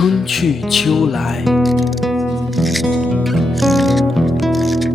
春去秋来，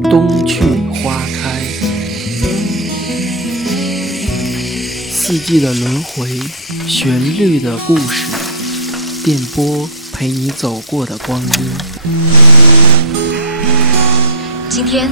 冬去花开，四季的轮回，旋律的故事，电波陪你走过的光阴。今天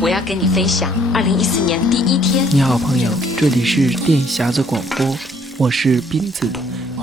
我要跟你分享二零一四年第一天。你好，朋友，这里是电匣子广播，我是斌子，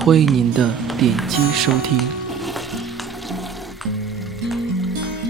欢迎您的点击收听。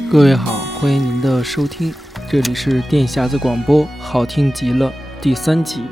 各位好，欢迎您的收听，这里是电匣子广播，好听极了第三集。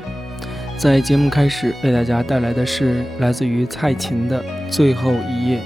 在节目开始为大家带来的是来自于蔡琴的《最后一页》。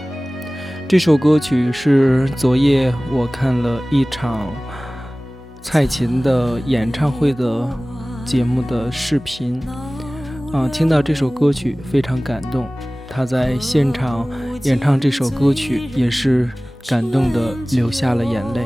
这首歌曲是昨夜我看了一场蔡琴的演唱会的节目的视频，啊，听到这首歌曲非常感动。他在现场演唱这首歌曲也是感动的流下了眼泪。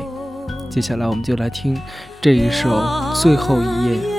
接下来我们就来听这一首《最后一页》。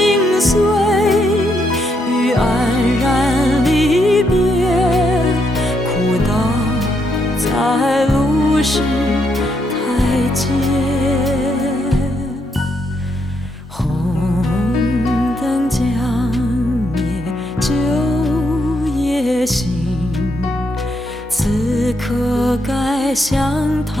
该向他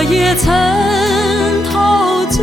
我也曾陶醉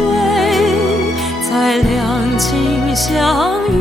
在两情相悦、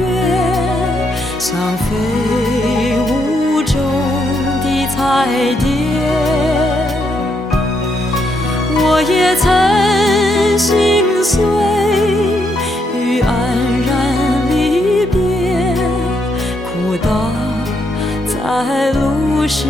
像飞舞中的彩蝶。我也曾心碎于黯然离别，哭倒在路是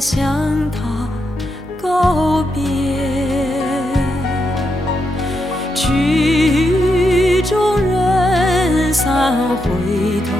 向他告别。曲终人散，回头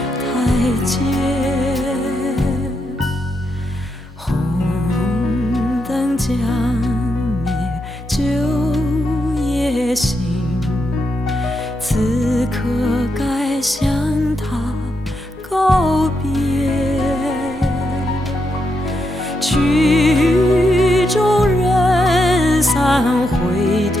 曲终人散，回头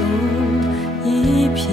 一瞥，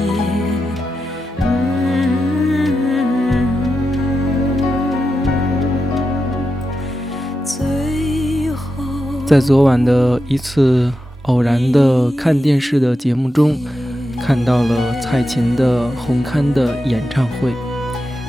在昨晚的一次偶然的看电视的节目中，看到了蔡琴的红磡的演唱会，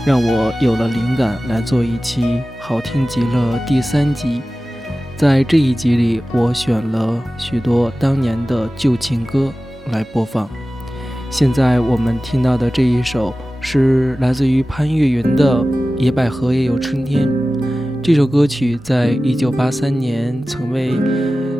让我有了灵感来做一期好听极了第三集。在这一集里，我选了许多当年的旧情歌来播放。现在我们听到的这一首是来自于潘越云的《野百合也有春天》。这首歌曲在一九八三年曾为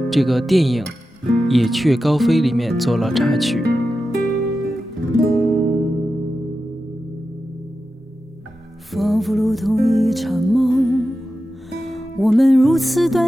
这个电影《野雀高飞》里面做了插曲。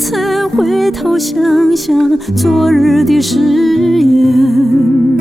才回头想想昨日的誓言？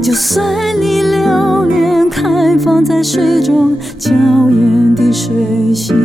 就算你留恋开放在水中娇艳的水仙，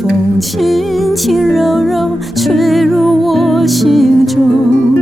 风，轻轻柔柔吹入我心中。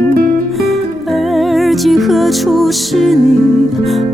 而今何处是你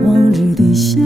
往日的笑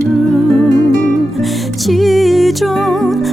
容？记忆中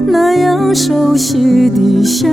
那样熟悉的笑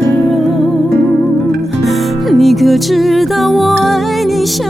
容。你可知道我爱你、想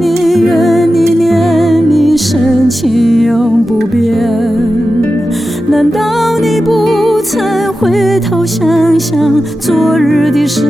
你、怨你、念你，深情永不变？难道你不曾回头想想昨日的誓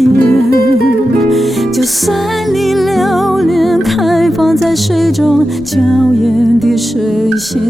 言？就算你留恋开放在水中娇艳的水仙，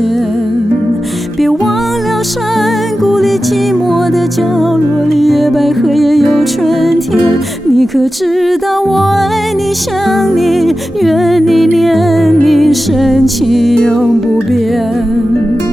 别忘了山谷里寂寞的角落里，野百合也有春天。你可知道我爱你、想你、怨你、念你，深情永不变？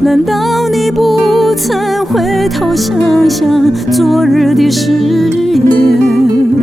难道你不曾回头想想昨日的誓言？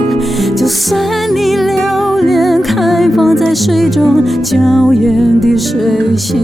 就算你留恋开放在水中娇艳的水仙，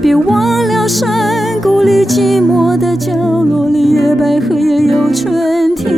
别忘了山谷里寂寞的角落里，野百合也有春天。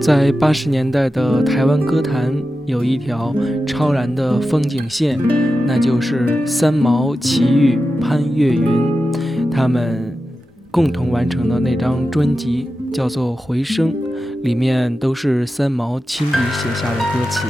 在八十年代的台湾歌坛，有一条超然的风景线，那就是三毛、齐豫、潘越云，他们共同完成的那张专辑叫做《回声》，里面都是三毛亲笔写下的歌词。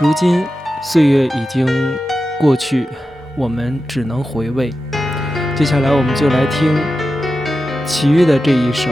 如今岁月已经过去，我们只能回味。接下来我们就来听齐豫的这一首。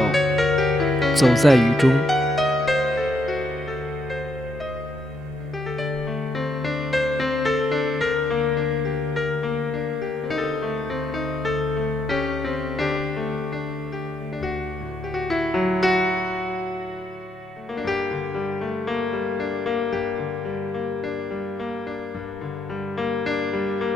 走在雨中。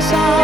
们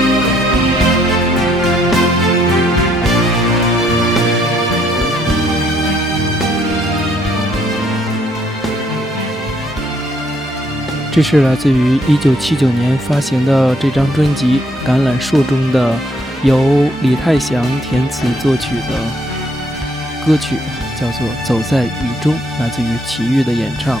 这是来自于1979年发行的这张专辑《橄榄树》中的，由李泰祥填词作曲的歌曲，叫做《走在雨中》，来自于齐豫的演唱。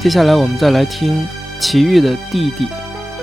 接下来我们再来听齐豫的弟弟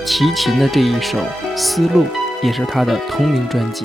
齐秦的这一首《丝路》，也是他的同名专辑。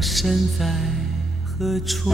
身在何处？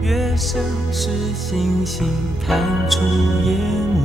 月升时星星探出夜幕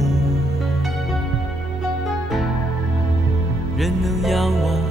人能仰望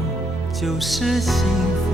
就是幸福。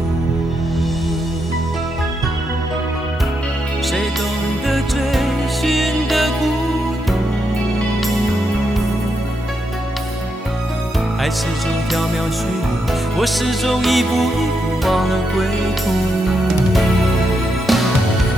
始终飘渺虚无，我始终一步一步忘了归途。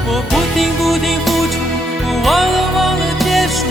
我不停不停付出，我忘了忘了结束，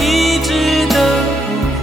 你值得我哭。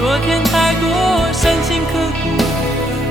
昨天太多深情刻骨，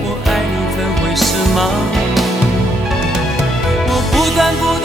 我爱你怎会是盲目？我不断不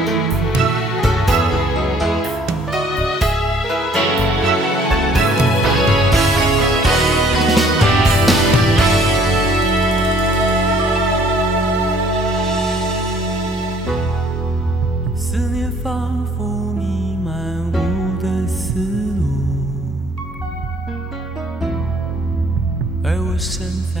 身在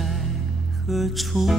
何处？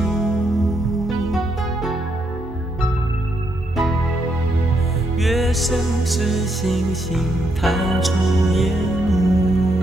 月升时，星星探出夜幕。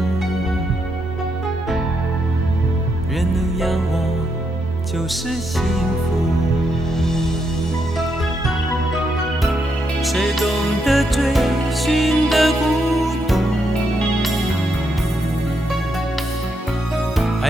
人能仰望，就是幸福。谁懂得追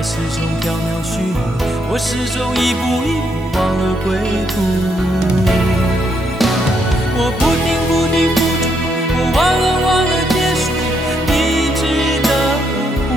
始终飘渺虚无，我始终一步一步忘了归途。我不停不停付出，我忘了忘了结束，一直的呼呼。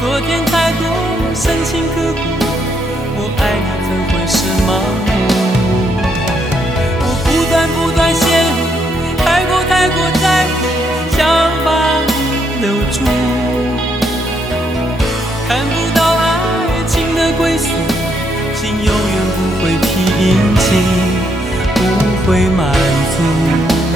昨天太多深情刻骨，我爱你怎会是盲目？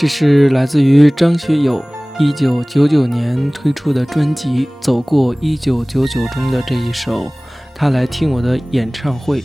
这是来自于张学友一九九九年推出的专辑《走过一九九九》中的这一首《他来听我的演唱会》。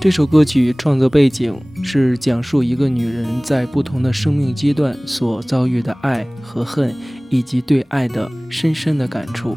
这首歌曲创作背景是讲述一个女人在不同的生命阶段所遭遇的爱和恨，以及对爱的深深的感触。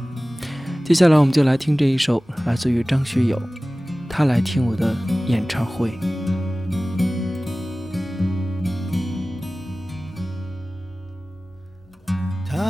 接下来，我们就来听这一首来自于张学友，《他来听我的演唱会》。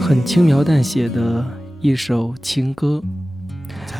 很轻描淡写的一首情歌，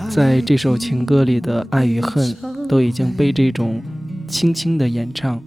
在这首情歌里的爱与恨都已经被这种轻轻的演唱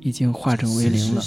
已经化整为零了。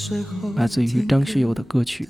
来自于张学友的歌曲，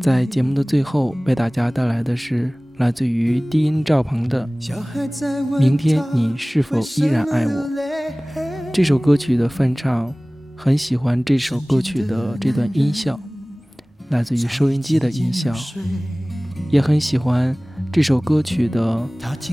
在节目的最后为大家带来的是来自于低音赵鹏的《明天你是否依然爱我》这首歌曲的翻唱，很喜欢这首歌曲的这段音效。来自于收音机的音效，也很喜欢这首歌曲的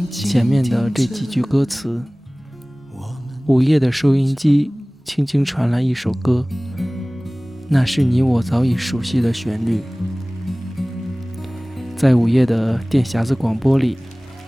前面的这几句歌词。午夜的收音机轻轻传来一首歌，那是你我早已熟悉的旋律。在午夜的电匣子广播里，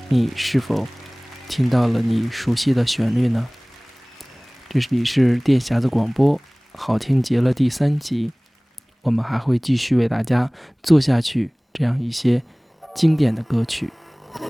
你是否听到了你熟悉的旋律呢？这里是电匣子广播，好听极了第三集。我们还会继续为大家做下去这样一些经典的歌曲。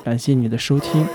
感谢你的收听，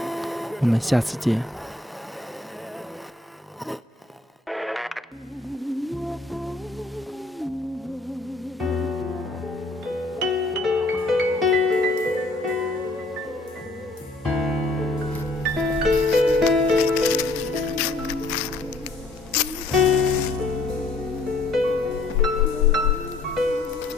我们下次见。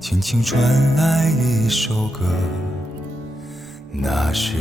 轻轻传来一首歌，那是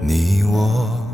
你我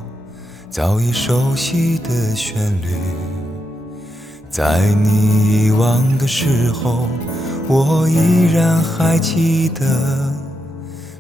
早已熟悉的旋律。在你遗忘的时候，我依然还记得。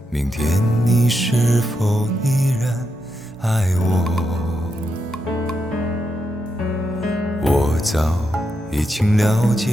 明天你是否依然爱我？我早已经了解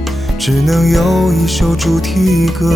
只能有一首主题歌。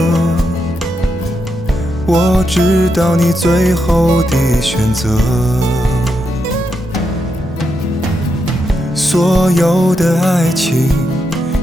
我知道你最后的选择。所有的爱情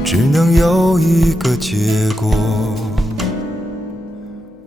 只能有一个结果。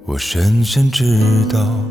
我深深知道，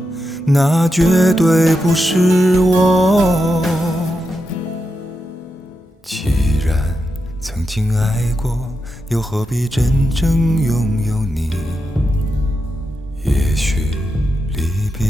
那绝对不是我。既然曾经爱过，又何必真正拥有你？也许离别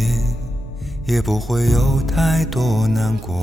也不会有太多难过。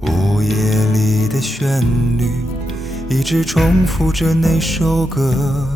午夜里的旋律，一直重复着那首歌。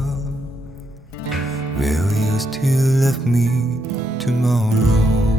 Will you still love me tomorrow?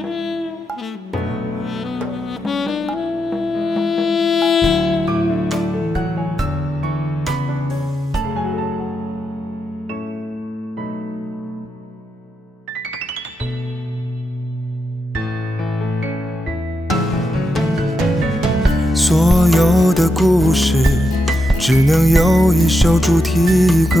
能有一首主题歌。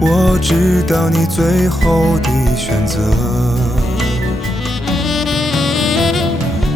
我知道你最后的选择。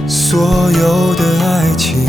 所有的爱情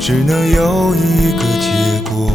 只能有一个结果。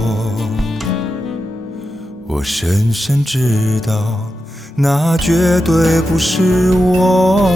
我深深知道，那绝对不是我。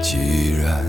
既然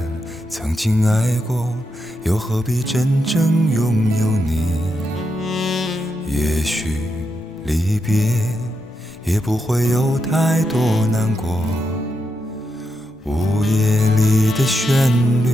曾经爱过，又何必真正拥有你？也许离别也不会有太多难过。午夜里的旋律，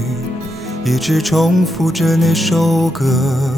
一直重复着那首歌。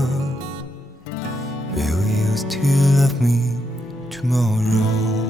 Will you still love me tomorrow?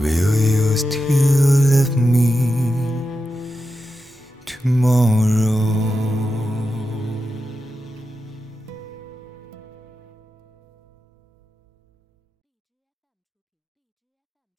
Will you still love me tomorrow?